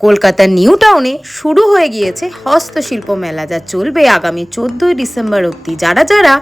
কলকাতার নিউ টাউনে শুরু হয়ে গিয়েছে হস্তশিল্প মেলা যা চলবে আগামী চোদ্দোই ডিসেম্বর অবধি। যারা যারা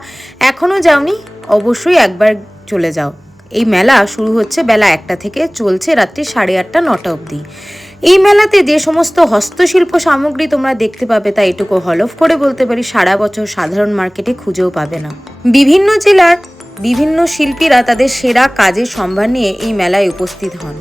এখনও যাওনি, অবশ্যই একবার চলে যাও। এই মেলা শুরু হচ্ছে বেলা একটা থেকে চলছে রাত্রি সাড়ে আটটা, নটা অবধি। এই মেলাতে যে সমস্ত হস্তশিল্প সামগ্রী তোমরা দেখতে পাবে তা এটুকু হলফ করে বলতে পারি, সারা বছর সাধারণ মার্কেটে খুঁজেও পাবে না। বিভিন্ন জেলার বিভিন্ন শিল্পীরা তাদের সেরা কাজের সম্ভার নিয়ে এই মেলায় উপস্থিত হন।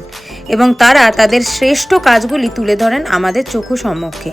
এবং তারা তাদের শ্রেষ্ঠ কাজগুলি তুলে ধরেন আমাদের চোখু সম্মুখে।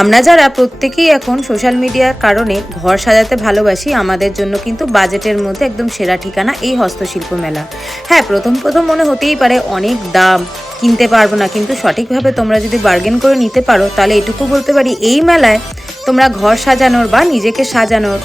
আমরা যারা প্রত্যেকেই এখন সোশ্যাল মিডিয়ার কারণে ঘর সাজাতে ভালোবাসি, আমাদের জন্য কিন্তু বাজেটের মধ্যে একদম সেরা ঠিকানা এই হস্তশিল্প মেলা। হ্যাঁ প্রথম প্রথম মনে হতেই পারে অনেক দাম, কিনতে পারব না, কিন্তু সঠিকভাবে তোমরা যদি বার্গেন করে নিতে পারো, তাহলে এটুকু বলতে পারি এই মেলায় তোমরা ঘর সাজানোর বা নিজেকে সাজানোর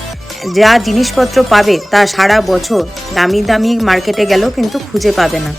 যা জিনিসপত্র পাবে তা সারা বছর দামি দামি মার্কেটে গেলেও কিন্তু খুঁজে পাবে না।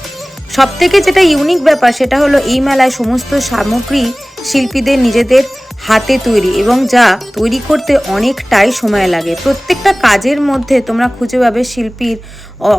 সব থেকে যেটা ইউনিক ব্যাপার সেটা হলো এই মেলায় সমস্ত সামগ্রী শিল্পীদের নিজেদের হাতে তৈরি এবং যা তৈরি করতে অনেকটাই সময় লাগে। প্রত্যেকটা কাজের মধ্যে তোমরা খুঁজে পাবে শিল্পীর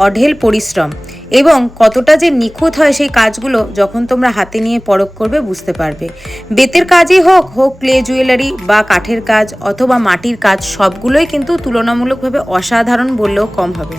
অঢেল পরিশ্রম এবং কতটা যে নিখুঁত হয় সেই কাজগুলো যখন তোমরা হাতে নিয়ে পরখ করবে বুঝতে পারবে। বেতের কাজই হোক হোক ক্লে, জুয়েলারি বা কাঠের কাজ অথবা মাটির কাজ সবগুলোই কিন্তু তুলনামূলকভাবে অসাধারণ বললেও কম হবে।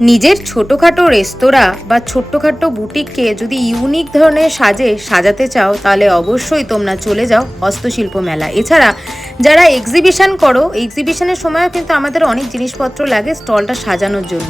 নিজের ছোটোখাটো রেস্তোরাঁ বা ছোট্টখাটো বুটিককে যদি ইউনিক ধরনের সাজে সাজাতে চাও, তাহলে অবশ্যই তোমরা চলে যাও হস্তশিল্প মেলা এছাড়া যারা এক্সিবিশন করো এক্সিবিশনের সময়ও কিন্তু আমাদের অনেক জিনিসপত্র লাগে স্টলটা সাজানোর জন্য।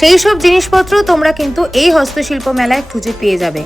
সেই সব জিনিসপত্র তোমরা কিন্তু এই হস্তশিল্প মেলায় খুঁজে পেয়ে যাবে।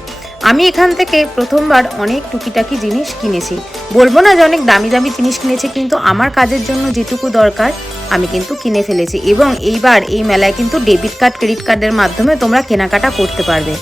আমি এখান থেকে প্রথমবার অনেক টুকিটাকি জিনিস কিনেছি। বলব না যে অনেক দামি দামি জিনিস কিনেছি, কিন্তু আমার কাজের জন্য যেটুকু দরকার, আমি কিন্তু কিনে ফেলেছি। এবং এইবার এই মেলায় কিন্তু ডেবিট কার্ড ক্রেডিট কার্ডের মাধ্যমে তোমরা কেনাকাটা করতে পারবে।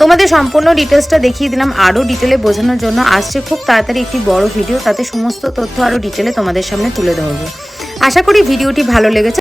তোমাদের সম্পূর্ণ ডিটেলসটা দেখিয়ে দিলাম। আরও ডিটেলে বোঝানোর জন্য আসছে খুব তাড়াতাড়ি একটি বড় ভিডিও তাতে সমস্ত তথ্য আরও ডিটেলে তোমাদের সামনে তুলে ধরবো। আশা করি ভিডিওটি ভালো লেগেছে।